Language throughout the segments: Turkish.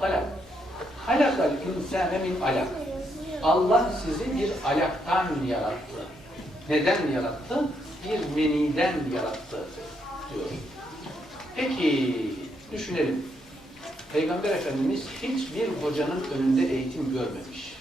halak. Halakal insane min alak. Allah sizi bir alaktan yarattı. Neden yarattı? Bir meniden yarattı diyor. Peki düşünelim. Peygamber Efendimiz hiçbir hocanın önünde eğitim görmemiş.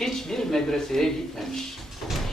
Hiçbir medreseye gitmemiş.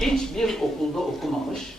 Hiçbir okulda okumamış.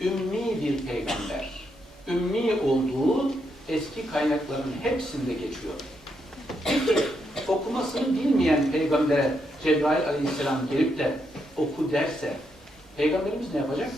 Ümmi bir peygamber. Ümmi olduğu eski kaynakların hepsinde geçiyor. Peki okumasını bilmeyen peygambere Cebrail aleyhisselam gelip de oku derse peygamberimiz ne yapacak?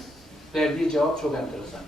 Verdiği cevap çok enteresan.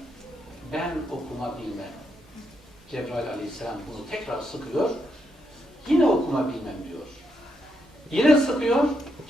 Ben okuma bilmem. Cebrail aleyhisselam bunu tekrar sıkıyor. Yine okuma bilmem diyor. Yine sıkıyor.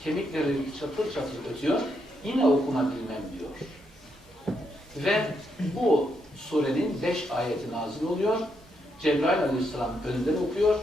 Kemikleri çatır çatır ötüyor. Yine okuma bilmem diyor. Ve bu surenin beş ayeti nazil oluyor. Cebrail aleyhisselam önünden okuyor.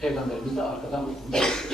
Peygamberimiz de arkadan okumuş.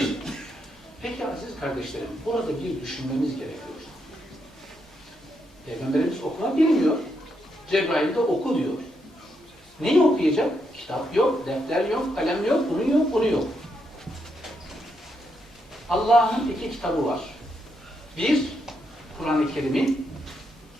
Peki aziz kardeşlerim, burada bir düşünmemiz gerekiyor. Peygamberimiz okuma bilmiyor. Cebrail de oku diyor. Neyi okuyacak? Kitap yok, defter yok, kalem yok, bunu yok, bunu yok. Allah'ın iki kitabı var. Bir, Kur'an-ı Kerim'in,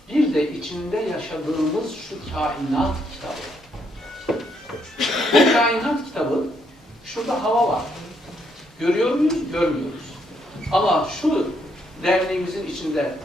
bir de içinde yaşadığımız şu kainat kitabı. Kainat kitabı, şurada hava var. Görüyor muyuz? Görmüyoruz. Ama şu derneğimizin içinde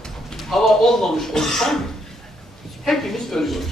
hava olmamış olsa hepimiz ölüyoruz.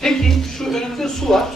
Peki şu önümüzde su var.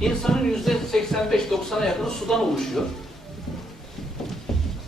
İnsanın yüzde 85-90'a yakını sudan oluşuyor.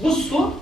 Bu su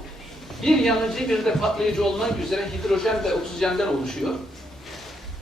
bir yanıcı bir de patlayıcı olmak üzere hidrojen ve oksijenden oluşuyor.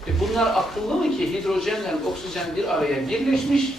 E bunlar akıllı mı ki hidrojenle oksijen bir araya birleşmiş,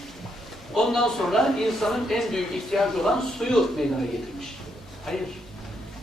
ondan sonra insanın en büyük ihtiyacı olan suyu meydana getirmiş. Hayır.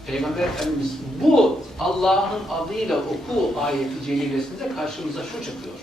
Peygamber Efendimiz bu Allah'ın adıyla oku ayeti celilesinde karşımıza şu çıkıyor.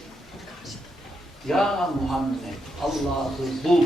Ya Muhammed Allah'ı bul,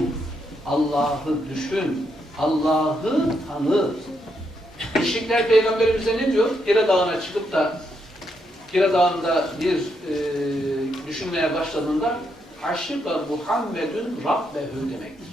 Allah'ı düşün, Allah'ı tanı. Müşrikler Peygamberimize ne diyor? Hira Dağı'na çıkıp da Hira Dağı'nda bir e, düşünmeye başladığında Aşıka Muhammedun Rabbehü demektir.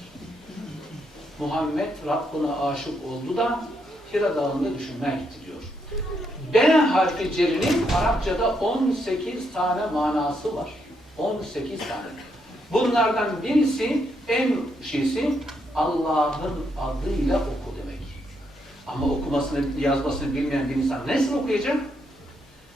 Muhammed Rabbına aşık oldu da Hira Dağı'nda düşünmeye gitti diyor. B harfi celinin Arapçada 18 tane manası var. 18 tane. Bunlardan birisi en şeysi Allah'ın adıyla oku demek. Ama okumasını, yazmasını bilmeyen bir insan nasıl okuyacak?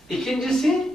İkincisi,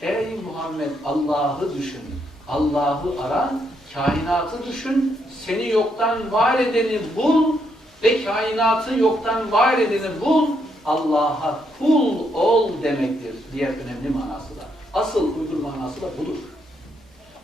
ey Muhammed Allah'ı düşün. Allah'ı ara, kainatı düşün, seni yoktan var edeni bul ve kainatı yoktan var edeni bul, Allah'a kul ol demektir. Diğer önemli manası da. Asıl uygun manası da budur.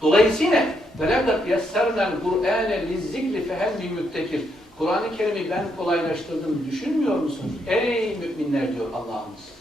Dolayısıyla وَلَقَدْ يَسَّرْنَا الْقُرْآنَ لِلذِّكْرِ فَهَلْ مِنْ مُتَّكِرٍ Kur'an-ı Kerim'i ben kolaylaştırdım düşünmüyor musun? Ey müminler diyor Allah'ımız.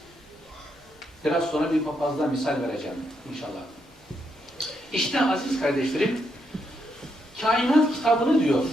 Biraz sonra bir papazdan misal vereceğim inşallah. İşte aziz kardeşlerim, kainat kitabını diyor,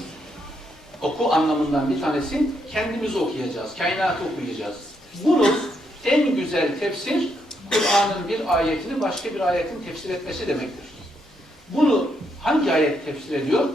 oku anlamından bir tanesi, kendimiz okuyacağız, kainatı okuyacağız. Bunu en güzel tefsir, Kur'an'ın bir ayetini başka bir ayetin tefsir etmesi demektir. Bunu hangi ayet tefsir ediyor?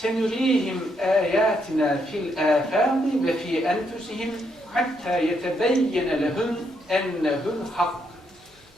senurihim ayatina fil afaqi ve fi enfusihim hatta yetebeyyene lehum ennehul hak.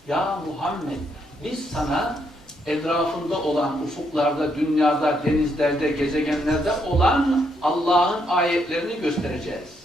Ya Muhammed biz sana etrafında olan ufuklarda, dünyada, denizlerde, gezegenlerde olan Allah'ın ayetlerini göstereceğiz.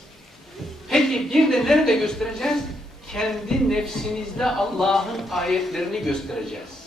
Peki bir de nerede göstereceğiz? Kendi nefsinizde Allah'ın ayetlerini göstereceğiz.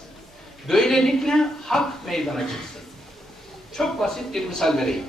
Böylelikle hak meydana çıksın. Çok basit bir misal vereyim.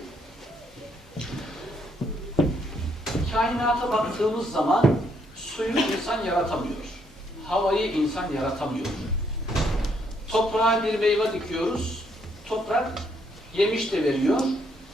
Kainata baktığımız zaman suyu insan yaratamıyor. Havayı insan yaratamıyor. Toprağa bir meyve dikiyoruz. Toprak yemiş de veriyor,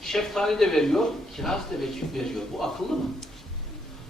şeftali de veriyor, kiraz da veriyor. Bu akıllı mı?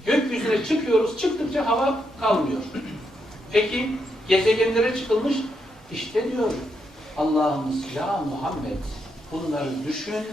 Gökyüzüne çıkıyoruz, çıktıkça hava kalmıyor. Peki gezegenlere çıkılmış, işte diyor Allah'ımız ya Muhammed bunları düşün,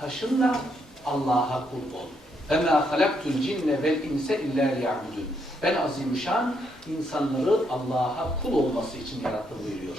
taşınla Allah'a kul ol. اَمَا خَلَقْتُ الْجِنَّ وَالْاِنْسَ اِلَّا لِيَعْبُدُونَ Ben azimüşşan insanları Allah'a kul olması için yarattım buyuruyor.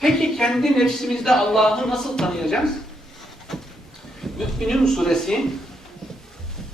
Peki kendi nefsimizde Allah'ı nasıl tanıyacağız? Mü'minun suresi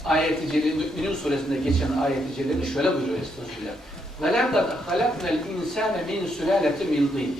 ayet-i celil, Mü'minun suresinde geçen ayet-i celili şöyle buyuruyor Estağfirullah. وَلَقَدْ خَلَقْنَا الْاِنْسَانَ مِنْ سُلَالَةٍ مِنْ طِينٍ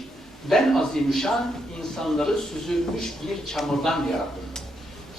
Ben azimüşşan insanları süzülmüş bir çamurdan yarattım.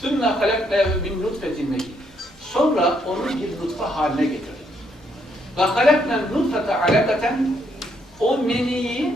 ثُمَّ خَلَقْنَاهُ مِنْ نُطْفَةٍ مَكِينٍ Sonra onu bir nutfa haline getirdik. Ve halaknen nutfete alakaten o meniyi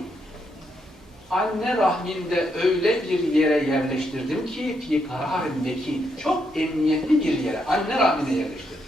anne rahminde öyle bir yere yerleştirdim ki fi kararindeki çok emniyetli bir yere anne rahmine yerleştirdim.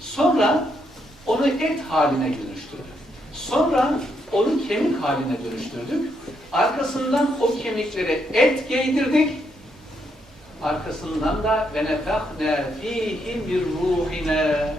Sonra onu et haline dönüştürdük. Sonra onu kemik haline dönüştürdük. Arkasından o kemiklere et giydirdik Arkasından da ve nefahne fihi bir ruhine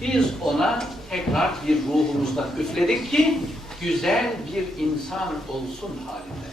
biz ona tekrar bir ruhumuzdan üfledik ki güzel bir insan olsun halinde.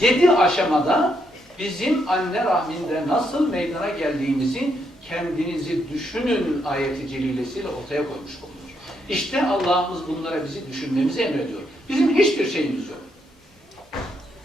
Yedi aşamada bizim anne rahminde nasıl meydana geldiğimizi kendinizi düşünün ayeti celilesiyle ortaya koymuş bulunuyor. İşte Allah'ımız bunlara bizi düşünmemizi emrediyor. Bizim hiçbir şeyimiz yok.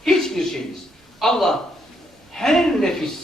Hiçbir şeyimiz. Allah her nefis,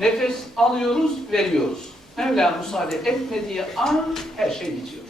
nefes alıyoruz, veriyoruz. Mevla müsaade etmediği an her şey bitiyor.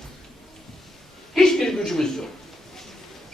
Hiçbir gücümüz yok.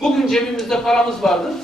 Bugün cebimizde paramız vardır.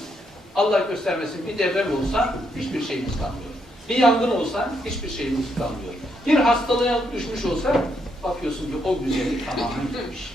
Allah göstermesin bir deprem olsa hiçbir şeyimiz kalmıyor. Bir yangın olsa hiçbir şeyimiz kalmıyor. Bir hastalığa düşmüş olsa bakıyorsun ki o güzellik tamamen gitmiş.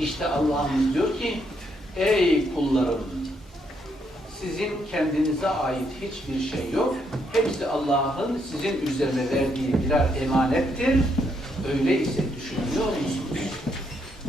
İşte Allah'ımız diyor ki ey kullarım sizin kendinize ait hiçbir şey yok. Hepsi Allah'ın sizin üzerine verdiği birer emanettir. Öyleyse düşünüyor musunuz?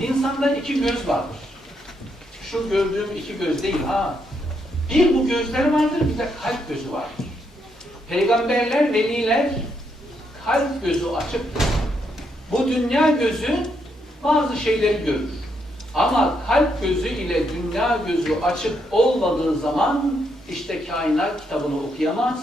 İnsanda iki göz vardır. Şu gördüğüm iki göz değil ha. Bir bu gözler vardır, bir de kalp gözü vardır. Peygamberler, veliler kalp gözü açıktır. Bu dünya gözü bazı şeyleri görür. Ama kalp gözü ile dünya gözü açık olmadığı zaman işte kainat kitabını okuyamaz,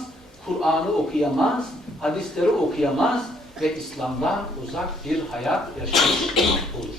Kur'an'ı okuyamaz, hadisleri okuyamaz ve İslam'dan uzak bir hayat yaşamış olur.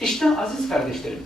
İşte aziz kardeşlerim,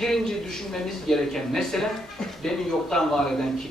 birinci düşünmemiz gereken mesele beni yoktan var eden kim?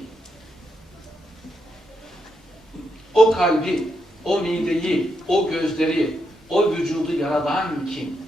O kalbi, o mideyi, o gözleri, o vücudu yaradan kim?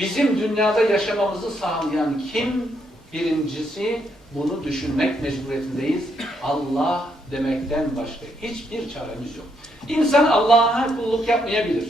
Bizim dünyada yaşamamızı sağlayan kim? Birincisi bunu düşünmek mecburiyetindeyiz. Allah demekten başka hiçbir çaremiz yok. İnsan Allah'a kulluk yapmayabilir.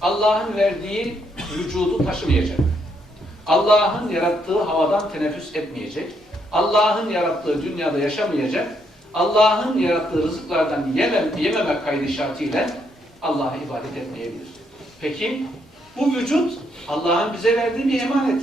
Allah'ın verdiği vücudu taşımayacak. Allah'ın yarattığı havadan teneffüs etmeyecek. Allah'ın yarattığı dünyada yaşamayacak. Allah'ın yarattığı rızıklardan yemem, yememek kaydı şartıyla Allah'a ibadet etmeyebilir. Peki bu vücut Allah'ın bize verdiği bir emanet.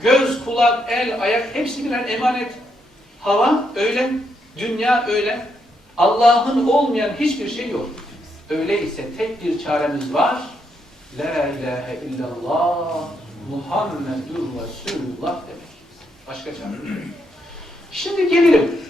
Göz, kulak, el, ayak hepsi birer emanet. Hava öyle, dünya öyle. Allah'ın olmayan hiçbir şey yok. Öyleyse tek bir çaremiz var. La ilahe illallah Muhammedur Resulullah demek. Başka çare. Şimdi gelelim.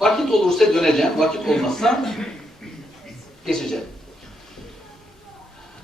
Vakit olursa döneceğim. Vakit olmazsa geçeceğim.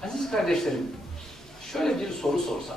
Aziz kardeşlerim, şöyle bir soru sorsam.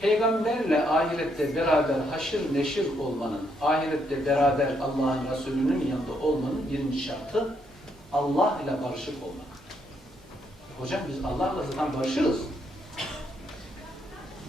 Peygamberle ahirette beraber haşır neşir olmanın, ahirette beraber Allah'ın Resulü'nün yanında olmanın birinci şartı Allah ile barışık olmak. Hocam biz Allah'la zaten barışırız.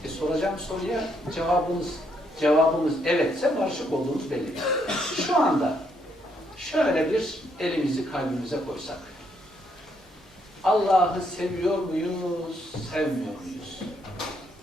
E soracağım soruya cevabınız cevabımız evetse barışık olduğumuz belli. Şu anda şöyle bir elimizi kalbimize koysak. Allah'ı seviyor muyuz, sevmiyor muyuz?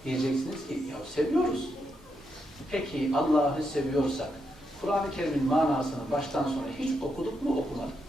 Diyeceksiniz ki ya seviyoruz. Peki Allah'ı seviyorsak Kur'an-ı Kerim'in manasını baştan sona hiç okuduk mu okumadık mı?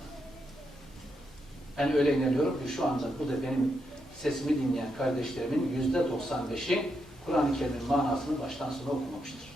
Ben öyle inanıyorum ki şu anda bu da benim sesimi dinleyen kardeşlerimin yüzde 95'i Kur'an-ı Kerim'in manasını baştan sona okumamıştır.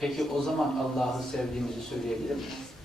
Peki o zaman Allah'ı sevdiğimizi söyleyebilir miyiz?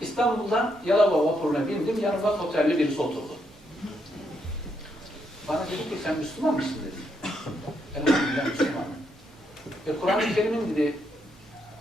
İstanbul'dan Yalova vapuruna bindim, yanıma otelli birisi oturdu. Bana dedi ki sen Müslüman mısın dedi. Elhamdülillah Müslümanım. E Kur'an-ı Kerim'in dedi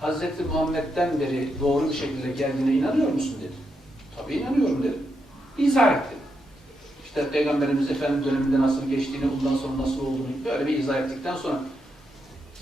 Hazreti Muhammed'den beri doğru bir şekilde geldiğine inanıyor musun dedi. Tabii inanıyorum dedim. İzah etti. İşte Peygamberimiz Efendimiz döneminde nasıl geçtiğini, ondan sonra nasıl olduğunu böyle bir izah ettikten sonra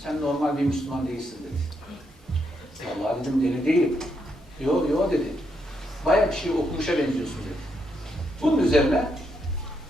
sen normal bir Müslüman değilsin dedi. Vallahi dedim deli değilim. Yo yo dedi. Bayağı bir şey okumuşa benziyorsun dedi. Bunun üzerine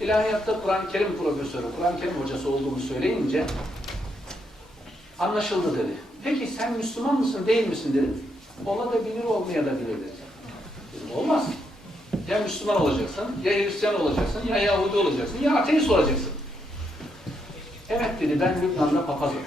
ilahiyatta Kur'an-ı Kerim profesörü, Kur'an-ı Kerim hocası olduğumu söyleyince anlaşıldı dedi. Peki sen Müslüman mısın değil misin dedim. Olabilir olmaya da bilir dedi. Dedim olmaz. Ya Müslüman olacaksın, ya Hristiyan olacaksın, ya Yahudi olacaksın, ya ateist olacaksın. Evet dedi ben Lübnan'da papazım.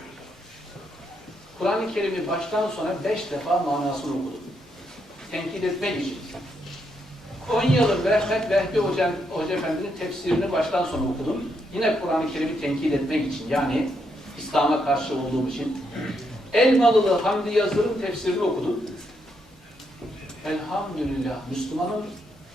Kur'an-ı Kerim'i baştan sona beş defa manasını okudum. Tenkit etmek için. Konyalı Mehmet Vehbi Hoca, Hoca Efendi'nin tefsirini baştan sona okudum. Yine Kur'an-ı Kerim'i tenkit etmek için yani İslam'a karşı olduğum için. Elmalılı Hamdi Yazır'ın tefsirini okudum. Elhamdülillah Müslümanım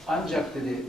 ancak dedi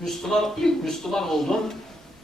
Müslüman ilk Müslüman oldum.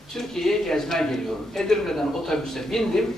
Türkiye'ye gezmeye geliyorum. Edirne'den otobüse bindim.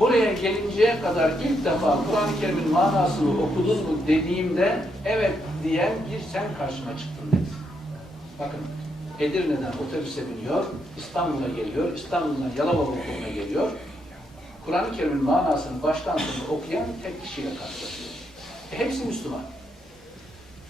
Buraya gelinceye kadar ilk defa Kur'an-ı Kerim'in manasını okudun mu dediğimde evet diyen bir sen karşıma çıktın dedi. Bakın Edirne'den otobüse biniyor, İstanbul'a geliyor, İstanbul'dan Yalova okuluna geliyor. Kur'an-ı Kerim'in manasını baştan sona okuyan tek kişiyle karşılaşıyor. E, hepsi Müslüman.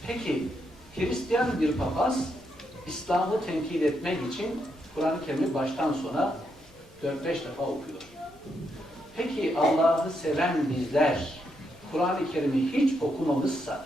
Peki Hristiyan bir papaz İslam'ı tenkit etmek için Kur'an-ı Kerim'i baştan sona 4-5 defa okuyor. Allah'ı seven bizler Kur'an-ı Kerim'i hiç okumamışsak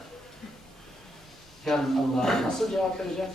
yarın Allah'a nasıl cevap vereceğiz?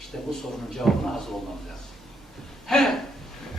İşte bu sorunun cevabına hazır olmamız lazım. He,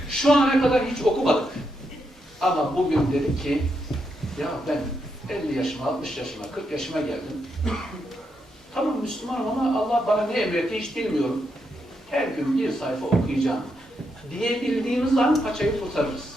şu ana kadar hiç okumadık. Ama bugün dedik ki ya ben 50 yaşıma, 60 yaşıma, 40 yaşıma geldim. Tamam Müslümanım ama Allah bana ne emretti hiç bilmiyorum. Her gün bir sayfa okuyacağım diyebildiğimiz an paçayı kurtarırız.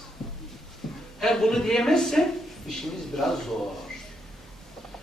Eğer bunu diyemezse işimiz biraz zor.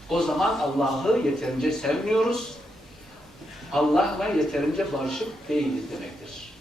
O zaman Allah'ı yeterince sevmiyoruz. Allah'la yeterince barışık değiliz demektir.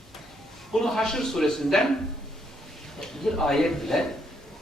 Bunu Haşr suresinden bir ayet ile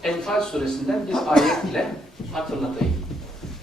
Enfal suresinden bir ayet ile hatırlatayım.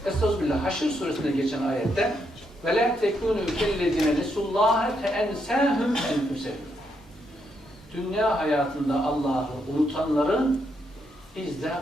Estağfirullah Haşr suresinde geçen ayette ve la tekunu kellezine nesullaha teensahum enfusehum dünya hayatında Allah'ı unutanların biz de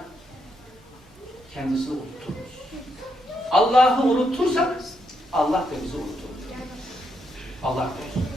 kendisini unuturuz. Allah'ı unutursak Allah da bizi unutur. Allah korusun.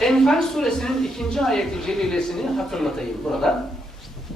Enfal suresinin ikinci ayeti celilesini hatırlatayım burada.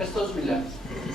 Estağfirullah.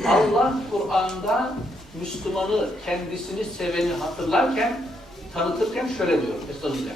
Allah Kur'an'da Müslümanı, kendisini seveni hatırlarken, tanıtırken şöyle diyor. Estağfirullah.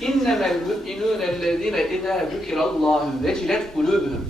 İnnemel mü'minûne ellezîne idâ zükirallâhu vecilet kulûbuhum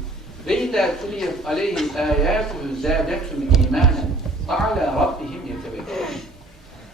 ve idâ tuliyet aleyhim âyâtuhu zâdetum îmânen ve alâ rabbihim yetebekkerûn.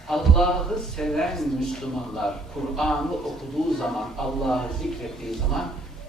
Allah'ı seven Müslümanlar Kur'an'ı okuduğu zaman, Allah'ı zikrettiği zaman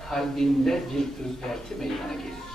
kalbinde bir ürperti meydana gelir.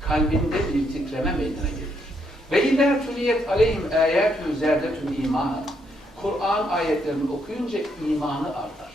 Kalbinde bir titreme meydana gelir. Ve idâ tuliyet aleyhim âyâtuhu zâdetum îmânen. Kur'an ayetlerini okuyunca imanı artar.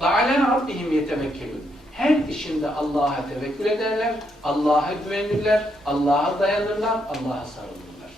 Ve alâ rabbihim yetevekkelûn. Her işinde Allah'a tevekkül ederler, Allah'a güvenirler, Allah'a dayanırlar, Allah'a sarılırlar.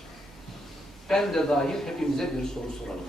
Ben de dahil hepimize bir soru soralım.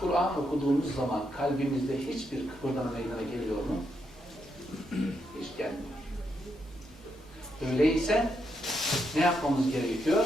Kur'an okuduğumuz zaman kalbimizde hiçbir kıpırdama meydana geliyor mu? Hiç gelmiyor. Öyleyse ne yapmamız gerekiyor?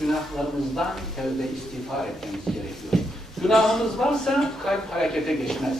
Günahlarımızdan tevbe istiğfar etmemiz gerekiyor. Günahımız varsa kalp harekete geçmez.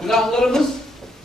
Günahlarımız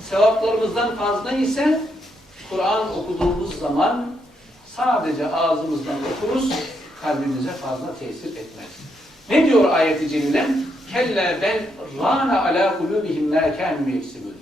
sevaplarımızdan fazla ise Kur'an okuduğumuz zaman sadece ağzımızdan okuruz, kalbimize fazla tesir etmez. Ne diyor ayet-i celile? Kelle ben rana ala kulubihim ma kanu yeksibun.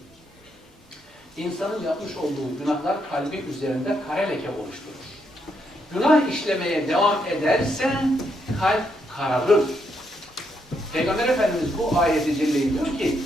İnsanın yapmış olduğu günahlar kalbi üzerinde kare leke oluşturur. Günah işlemeye devam ederse kalp kararır. Peygamber Efendimiz bu ayet-i celleyi diyor ki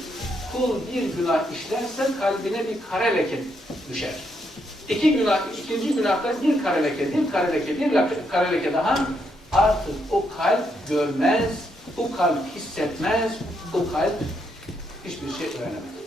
kul bir günah işlerse kalbine bir kare leke düşer. İki günah, ikinci günahta bir kare leke, bir kare leke, bir kare leke daha artık o kalp görmez, o kalp hissetmez, o kalp hiçbir şey öğrenemez.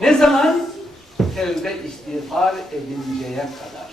Ne zaman? Tevbe istiğfar edinceye kadar.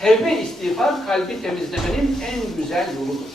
Tevbe istiğfar kalbi temizlemenin en güzel yoludur.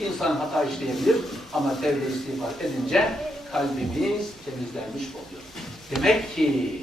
İnsan hata işleyebilir ama tevbe istiğfar edince kalbimiz temizlenmiş oluyor. Demek ki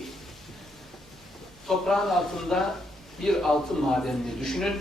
toprağın altında bir altın madenini düşünün.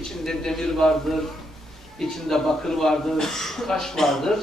İçinde demir vardır, içinde bakır vardır, taş vardır.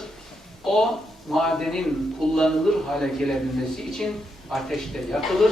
O madenin kullanılır hale gelebilmesi için ateşte yakılır,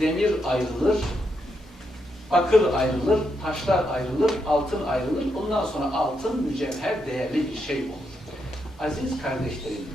demir ayrılır, bakır ayrılır, taşlar ayrılır, altın ayrılır. Ondan sonra altın mücevher değerli bir şey olur. Aziz kardeşlerim,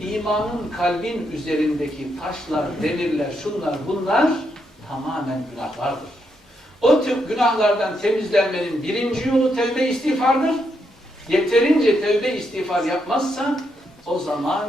imanın kalbin üzerindeki taşlar, demirler, şunlar bunlar tamamen günahlardır. O tip günahlardan temizlenmenin birinci yolu tevbe istiğfardır. Yeterince tevbe istiğfar yapmazsa o zaman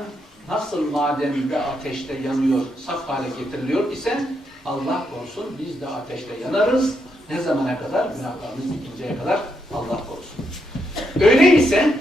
nasıl madende ateşte yanıyor, saf hale getiriliyor ise Allah korusun biz de ateşte yanarız. Ne zamana kadar? Günahlarımız bitinceye kadar Allah korusun. Öyleyse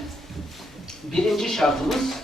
birinci şartımız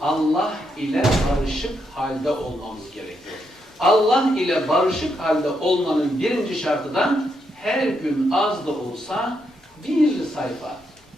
Allah ile barışık halde olmamız gerekiyor. Allah ile barışık halde olmanın birinci şartı da her gün az da olsa bir sayfa,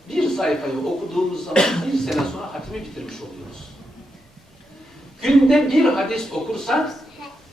bir sayfayı okuduğumuz zaman bir sene sonra hatimi bitirmiş oluyoruz. Günde bir hadis okursak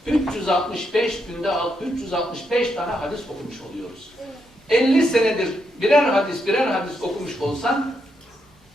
365 günde 365 tane hadis okumuş oluyoruz. 50 senedir birer hadis birer hadis okumuş olsak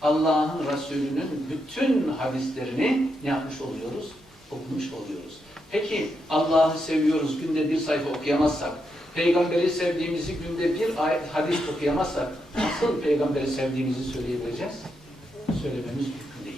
Allah'ın Resulü'nün bütün hadislerini ne yapmış oluyoruz? Okumuş oluyoruz. Peki Allah'ı seviyoruz, günde bir sayfa okuyamazsak, peygamberi sevdiğimizi günde bir ayet hadis okuyamazsak nasıl peygamberi sevdiğimizi söyleyebileceğiz? Söylememiz mümkün değil.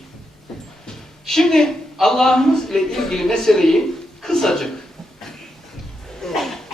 Şimdi Allah'ımız ile ilgili meseleyi kısacık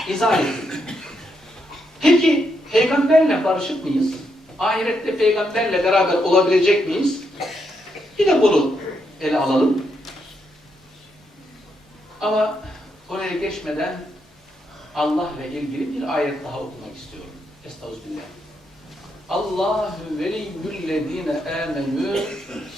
izah edeyim. Peki peygamberle barışık mıyız? Ahirette peygamberle beraber olabilecek miyiz? Bir de bunu ele alalım. Ama oraya geçmeden Allah'la ilgili bir ayet daha okumak istiyorum. Estağfirullah. Allahu veliyyüllezine amenü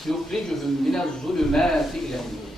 yukricuhum minez-zulümâti ilen-nur.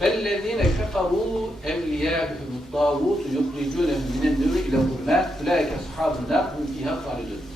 Vellezine keferû evliyâhumut tâvûtu yukriculehum minen-nur ile-zulmât ulaike ashabun nâr hum fîhâ halidun.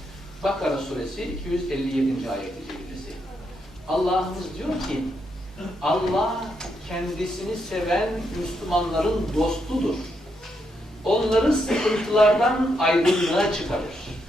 Bakara suresi 257. ayet-i. Allah'ımız diyor ki Allah kendisini seven Müslümanların dostudur. Onları sıkıntılardan aydınlığa çıkarır.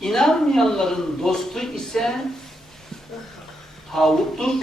İnanmayanların dostu ise tağuttur.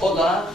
O da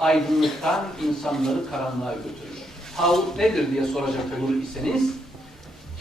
aydınlıktan insanları karanlığa götürür. Tağut nedir diye soracak olur iseniz,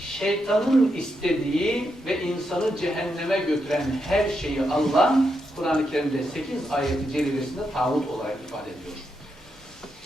şeytanın istediği ve insanı cehenneme götüren her şeyi Allah Kur'an-ı Kerim'de 8 ayeti celilesinde tağut olarak ifade ediyor.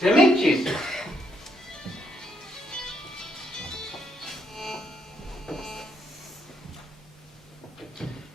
Demek ki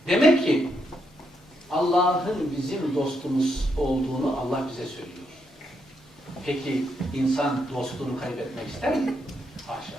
Demek ki Allah'ın bizim dostumuz olduğunu Allah bize söylüyor. Peki insan dostluğunu kaybetmek ister mi? Haşa.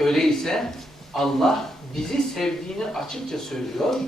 Öyleyse Allah bizi sevdiğini açıkça söylüyor.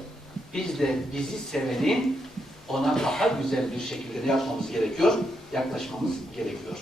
Biz de bizi seveni ona daha güzel bir şekilde ne yapmamız gerekiyor? Yaklaşmamız gerekiyor.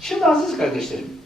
Şimdi aziz kardeşlerim,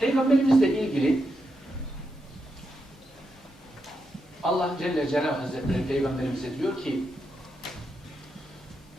Peygamberimizle ilgili Allah Celle Celaluhu Hazretleri Peygamberimize diyor ki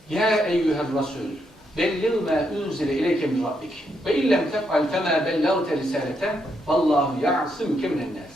Ya eyyühel Resul bellil ma unzile ileyke min rabbik ve illem tef'al fema bellagte risalete vallahu ya'simke minen nas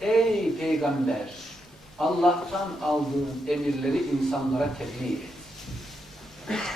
Ey peygamber Allah'tan aldığın emirleri insanlara tebliğ et.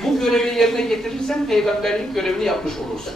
Bu görevi yerine getirirsen peygamberlik görevini yapmış olursun.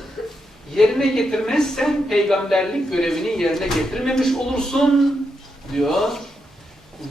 Yerine getirmezsen peygamberlik görevini yerine getirmemiş olursun diyor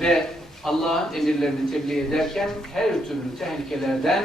ve Allah'ın emirlerini tebliğ ederken her türlü tehlikelerden,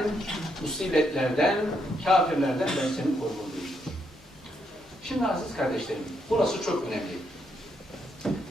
musibetlerden, kafirlerden ben seni korurum. Şimdi aziz kardeşlerim, burası çok önemli.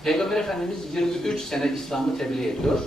Peygamber Efendimiz 23 sene İslam'ı tebliğ ediyor.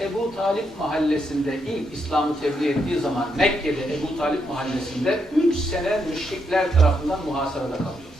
Ebu Talip mahallesinde ilk İslam'ı tebliğ ettiği zaman Mekke'de Ebu Talip mahallesinde 3 sene müşrikler tarafından muhasarada kalıyor.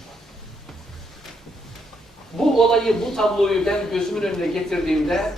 Bu olayı, bu tabloyu ben gözümün önüne getirdiğimde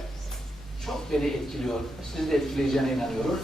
çok beni etkiliyor. Sizi de etkileyeceğine inanıyorum.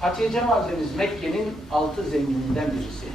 Hatice Validemiz Mekke'nin altı zengininden birisi.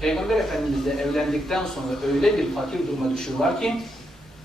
Peygamber Efendimizle evlendikten sonra öyle bir fakir duruma düşüyorlar ki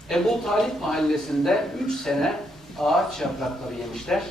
Ebu Talip mahallesinde üç sene ağaç yaprakları yemişler,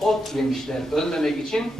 ot yemişler ölmemek için.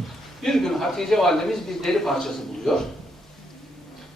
Bir gün Hatice validemiz bir deri parçası buluyor.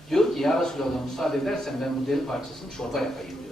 Diyor ki ya Resulallah müsaade edersen ben bu deri parçasını çorba yapayım diyor.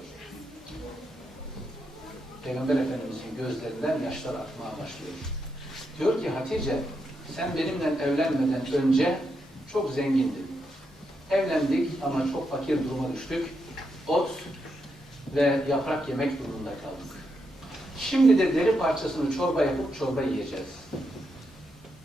Peygamber Efendimizin gözlerinden yaşlar akmaya başlıyor. Diyor ki Hatice sen benimle evlenmeden önce çok zengindin. Evlendik ama çok fakir duruma düştük. Ot ve yaprak yemek durumunda kaldık. Şimdi de deri parçasını çorba yapıp çorba yiyeceğiz.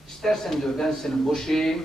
İstersen diyor ben seni boşayayım,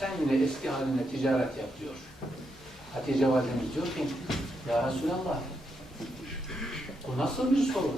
sen yine eski haline ticaret yap diyor. Hatice validemiz diyor ki, Ya Resulallah, bu nasıl bir soru?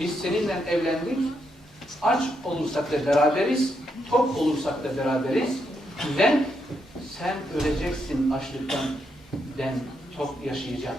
Biz seninle evlendik, aç olursak da beraberiz, tok olursak da beraberiz ve sen öleceksin açlıktan, ben tok yaşayacağım.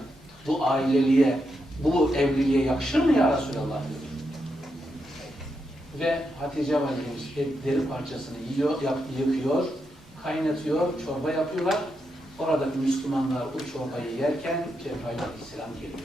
Bu aileliğe, bu evliliğe yakışır mı ya Resulallah? Ve Hatice validemiz etleri parçasını yiyor, yap, yıkıyor, kaynatıyor, çorba yapıyorlar. Oradaki Müslümanlar o çorbayı yerken Cebrail aleyhisselam geliyor.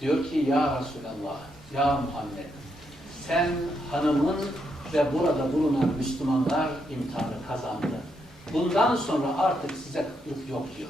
Diyor ki ya Resulallah, ya Muhammed sen hanımın ve burada bulunan Müslümanlar imtihanı kazandı. Bundan sonra artık size kıtlık yok diyor.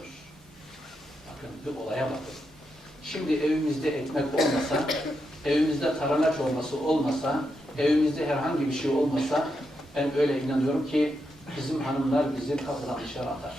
Bakın bir olaya bakın. Şimdi evimizde ekmek olmasa, evimizde tarhana çorbası olmasa, evimizde herhangi bir şey olmasa ben öyle inanıyorum ki bizim hanımlar bizi kapıdan dışarı atar.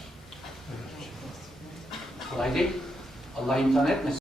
Kolay değil. Allah imtihan etmesin.